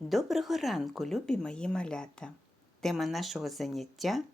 Доброго ранку, любі мої малята! Тема нашого заняття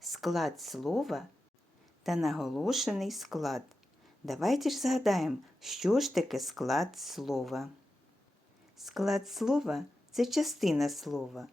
склад слова та наголошений склад. Давайте ж згадаємо, що ж таке склад слова. Склад слова це частина слова.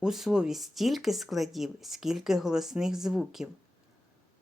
У слові стільки складів, скільки голосних звуків.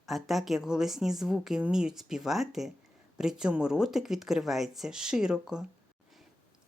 А так як голосні звуки вміють співати, при цьому ротик відкривається широко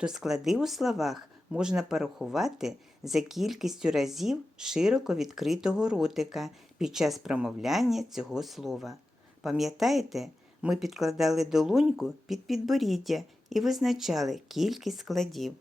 то склади у словах можна порахувати за кількістю разів широко відкритого ротика під час промовляння цього слова. Пам'ятаєте, ми підкладали долоньку під підборіддя і визначали кількість складів.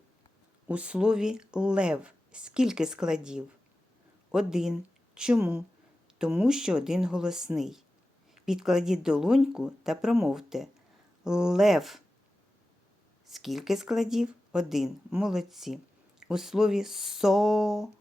У слові лев скільки складів? Один. Чому? Тому що один голосний. Підкладіть долоньку та промовте Лев. Скільки складів? Один. Молодці. У слові сова.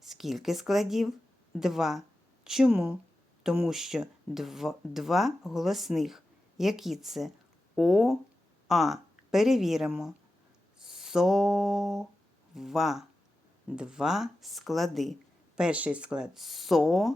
Скільки складів? Два. Чому? Тому що дв... два голосних. Які це? О, А. Перевіримо. Сова. Два склади. Перший склад со,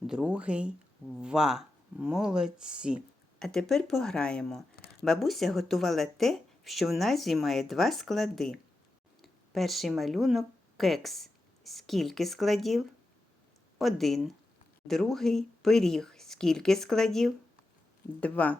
другий ва. Молодці. А тепер пограємо. Бабуся готувала те, що в назві має два склади. Перший малюнок кекс. Скільки складів? Один. Другий пиріг. Скільки складів? Два.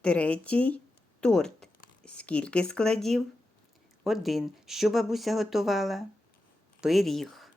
Третій торт. Скільки складів? Один. Що бабуся готувала? Пиріг.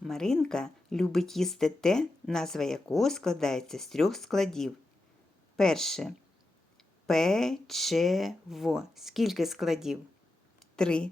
Маринка любить їсти те, назва якого складається з трьох складів. Перше. Печево. Скільки складів? Три.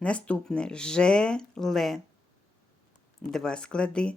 Наступне желе. Два склади.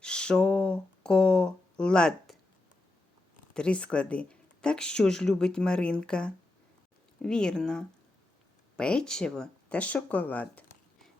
Шоколад. Три склади. Так що ж любить Маринка? Вірно. Печиво та шоколад.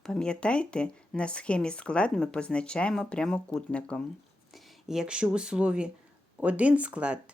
Пам'ятаєте, на схемі склад ми позначаємо прямокутником. І якщо у слові один склад,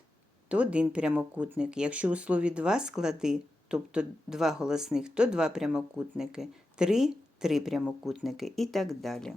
то один прямокутник. Якщо у слові два склади, тобто два голосних, то два прямокутники, три три прямокутники і так далі.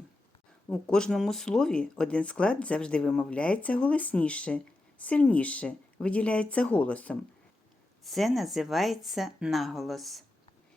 У кожному слові один склад завжди вимовляється голосніше, сильніше, виділяється голосом. Це називається наголос.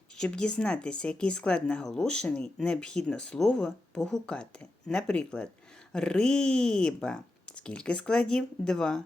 Щоб дізнатися, який склад наголошений, необхідно слово погукати. Наприклад, риба. Скільки складів? Два.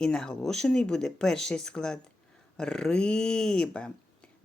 І наголошений буде перший склад. Риба.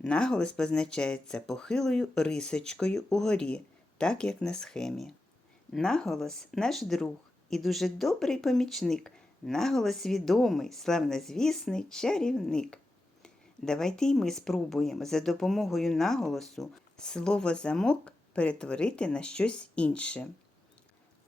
Наголос позначається похилою рисочкою угорі, так як на схемі. Наголос наш друг і дуже добрий помічник. Наголос відомий, славнозвісний чарівник. Давайте й ми спробуємо за допомогою наголосу слово замок перетворити на щось інше.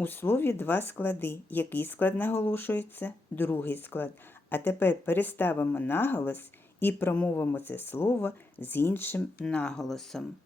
У слові два склади. Який склад наголошується? Другий склад. А тепер переставимо наголос і промовимо це слово з іншим наголосом.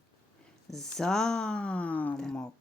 Замок.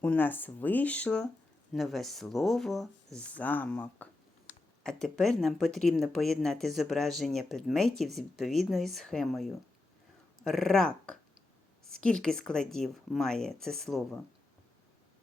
У нас вийшло нове слово замок. А тепер нам потрібно поєднати зображення предметів з відповідною схемою. Рак. Скільки складів має це слово?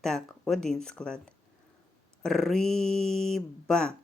Так, один склад. Риба.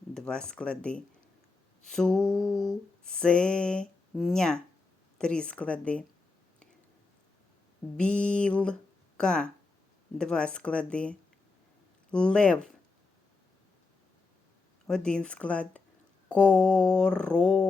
Два склади. Цуценя. Три склади. Білка. Два склади. Лев. Один склад. Корова.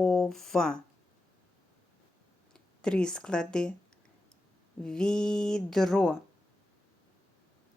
Три склади. Відро.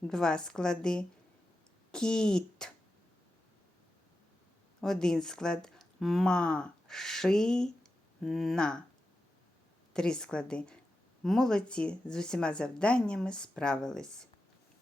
Два склади. Кіт. Один склад. Машина. Три склади. Молодці з усіма завданнями справились.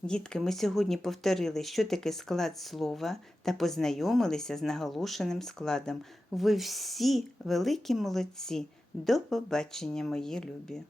Дітки, ми сьогодні повторили, що таке склад слова та познайомилися з наголошеним складом. Ви всі великі молодці. До побачення, мої любі!